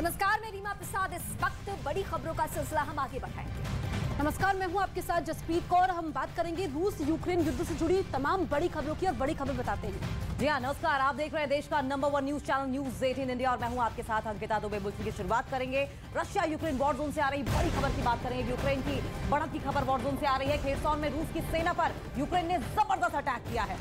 नमस्कार, मैं रीमा प्रसाद। इस वक्त बड़ी खबरों का सिलसिला हम आगे बढ़ाएँगे। नमस्कार, मैं हूँ आपके साथ जसप्रीत कौर। हम बात करेंगे रूस यूक्रेन युद्ध से जुड़ी तमाम बड़ी खबरों की और बड़ी खबर बताते हैं। जी हाँ नमस्कार, आप देख रहे हैं देश का number one news channel news 18 India और मैं हूँ आपके साथ अंकिता दुबे। बुलेटिन की शुरुआत करेंगे। रशिया यूक्रेन वॉर जोन से आ रही बड़ी खबर की बात करेंगे। यूक्रेन की बढ़त की खबर वॉर जोन से आ रही है। खेरसौन में रूस की सेना पर यूक्रेन ने ज़बरदस्त अटैक किया है।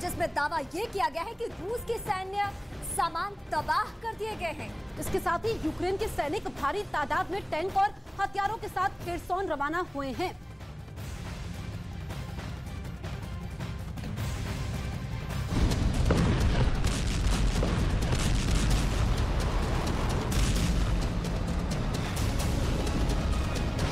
जिसमें दावा यह किया गया है कि रूस की सैन्य सामान तबाह कर दिए गए हैं। इसके साथ ही यूक्रेन के सैनिक भारी तादाद में टैंक और हथियारों के साथ खेरसौन रवाना हुए हैं।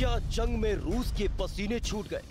क्या जंग में रूस के पसीने छूट गए?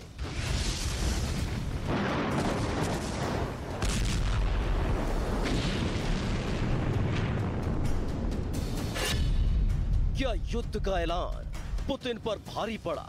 क्या युद्ध का ऐलान पुतिन पर भारी पड़ा?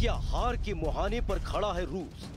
क्या हार के मुहाने पर खड़ा है रूस?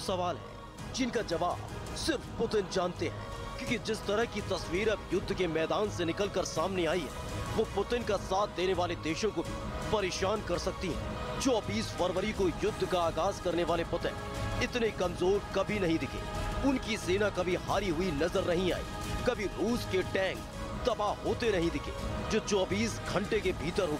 सवाल है, जिनका जवाब सिर्फ़ पुतिन जानते हैं। क्योंकि जिस तरह की तस्वीर अब युद्ध के मैदान से निकलकर सामने आई है, वो पुतिन का साथ देने वाले देशों को भी परेशान कर सकती है 24 फरवरी को युद्ध का आगाज़ करने वाले पुतिन इतने कमज़ोर कभी नहीं दिखे। उनकी सेना कभी हारी हुई नज़र नहीं आई, कभी रूस के टैंक तबाह होते नहीं दिखे, जो 24 घंटे के भीतर हो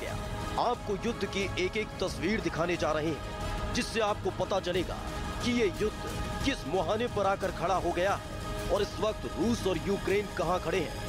गया। आपको युद्ध की एक एक तस्वीर दिखाने जा रहे हैं, जिससे आपको पता चलेगा कि ये युद्ध किस मुहाने पर आकर खड़ा हो गया है और इस वक्त रूस और यूक्रेन कहाँ खड़े हैं?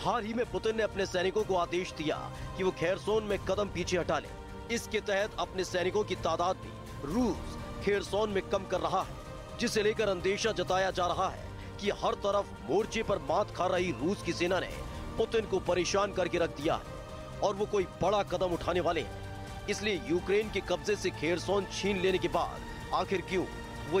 हाल ही में पुतिन ने अपने सैनिकों को आदेश दिया कि वो खेरसोन में कदम पीछे हटा लें। इसके तहत अपने सैनिकों की तादाद भी रूस खेरसोन में कम कर रहा है, जिसे लेकर अंदेशा जताया जा रहा है कि हर तरफ़ मोर्चे पर मात खा रही रूस की सेना ने पुतिन को परेशान करके रख दिया है और वो कोई बड़ा कदम उठाने वाले हैं इसलिए यूक्रेन के कब्जे से खेरसोन छीन लेने के बाद, आखिर क्यों? वो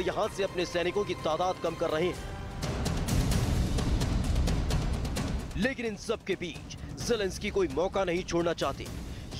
यहाँ से अपने सैनिकों की तादाद कम कर रहे हैं। लेकिन इन सब के बीच, जेलेंस्की कोई मौका नहीं छोड़ना चाहते।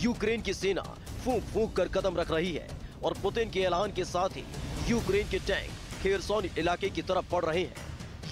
यूक्रेन की सेना फूंक फूंक कर कदम रख रही है और पुतिन के ऐलान के साथ ही यूक्रेन के टैंक खेरसोन इलाके की तरफ़ पड़ रहे हैं।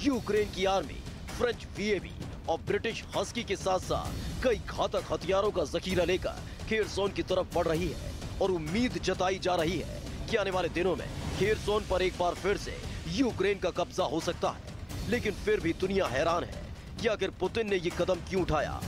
यूक्रेन की आर्मी, फ्रेंच वीएबी और ब्रिटिश हस्की के साथ साथ कई घातक हथियारों का जखीरा लेकर खेरसोन की तरफ़ बढ़ रही है और उम्मीद जताई जा रही है कि आने वाले दिनों में खेरसोन पर एक बार फिर से यूक्रेन का कब्जा हो सकता है। लेकिन फिर भी दुनिया हैरान है कि आखिर पुतिन ने ये कदम क्यों उठाया?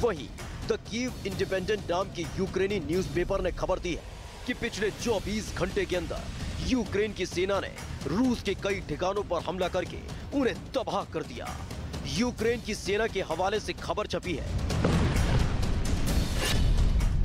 वहीं द कीव इंडिपेंडेंट नाम की यूक्रेनी न्यूज़पेपर ने खबर दी है कि पिछले 24 घंटे के अंदर यूक्रेन की सेना ने रूस के कई ठिकानों पर हमला करके उन्हें तबाह कर दिया। यूक्रेन की सेना के हवाले से खबर छपी है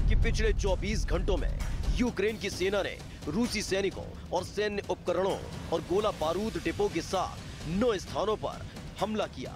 कि पिछले 24 घंटों में यूक्रेन की सेना ने रूसी सैनिकों और सैन्य उपकरणों और गोला बारूद डिपो के साथ नौ स्थानों पर हमला किया।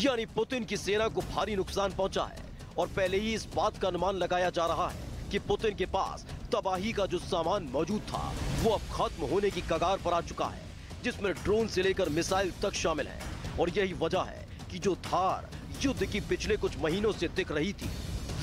यानी पुतिन की सेना को भारी नुकसान पहुँचा है और पहले ही इस बात का अनुमान लगाया जा रहा है कि पुतिन के पास तबाही का जो सामान मौजूद था, वो अब खत्म होने की कगार पर आ चुका है। जिसमें ड्रोन से लेकर मिसाइल तक शामिल है। और यही वजह है कि जो धार युद्ध की पिछले कुछ महीनों से दिख रही थी,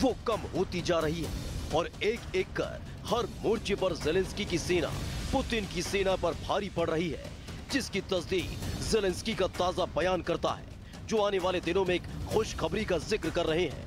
वो कम होती जा रही है। और एक एक कर हर मोर्चे पर जेलेंस्की की सेना, पुतिन की सेना पर भारी पड़ रही है, जिसकी तस्दीक जेलेंस्की का ताज़ा बयान करता है, जो आने वाले दिनों में एक खुशखबरी का ज़िक्र कर रहे हैं।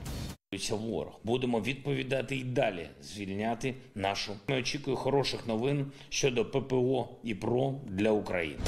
ворог. Будемо відповідати і далі звільняти нашу. Ми очікую хороших новин щодо ППО і ПРО для України.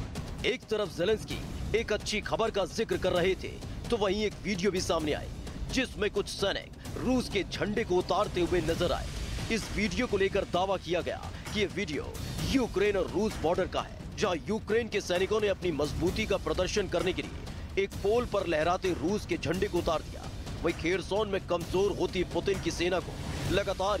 एक तरफ जेलेंस्की एक अच्छी खबर का जिक्र कर रहे थे तो वहीं एक वीडियो भी सामने आई जिसमें कुछ सैनिक रूस के झंडे को उतारते हुए नजर आए इस वीडियो को लेकर दावा किया गया कि ये वीडियो यूक्रेन और रूस बॉर्डर का है जहां यूक्रेन के सैनिकों ने अपनी मजबूती का प्रदर्शन करने के लिए एक पोल पर लहराते रूस के झंडे को उतार दिया। वही खेरसोन में कमज़ोर होती पुतिन की सेना को लगातार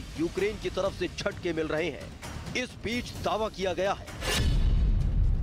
यूक्रेन की तरफ़ से झटके मिल रहे हैं। इस बीच दावा किया गया है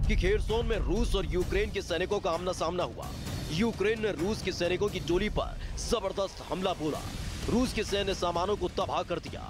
कि खेरसोन में रूस और यूक्रेन के सैनिकों का आमना सामना हुआ। यूक्रेन ने रूस के सैनिकों की टोली पर ज़बरदस्त हमला बोला। रूस के सैन्य सामानों को तबाह कर दिया।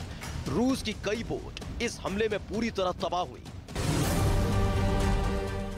रूस की कई बोट इस हमले में पूरी तरह तबाह हुई।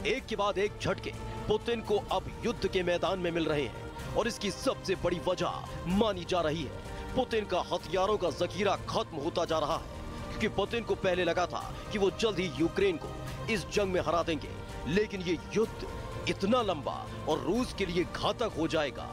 एक के बाद एक झटके पुतिन को अब युद्ध के मैदान में मिल रहे हैं और इसकी सबसे बड़ी वजह मानी जा रही है। पुतिन का हथियारों का जखीरा खत्म होता जा रहा है, क्योंकि पुतिन को पहले लगा था कि वो जल्द ही यूक्रेन को इस जंग में हरा देंगे। लेकिन ये युद्ध इतना लंबा और रूस के लिए घातक हो जाएगा।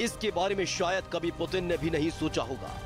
इसके बारे में शायद कभी पुतिन ने भी नहीं सोचा होगा।